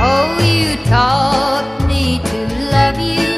Oh, you taught me to love you,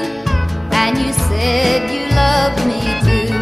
and you said you loved me too.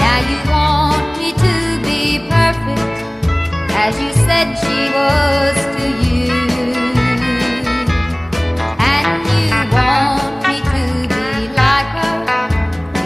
Now you want me to be perfect, as you said she was to you. And you want me to be like her,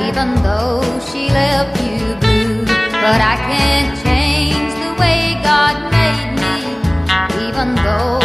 even though she left you blue. But I can't change the way God made me, even though.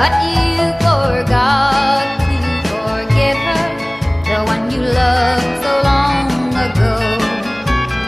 But you forgot to forgive her, the one you loved so long ago.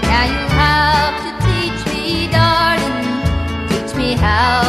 Now you have to teach me, darling, teach me how.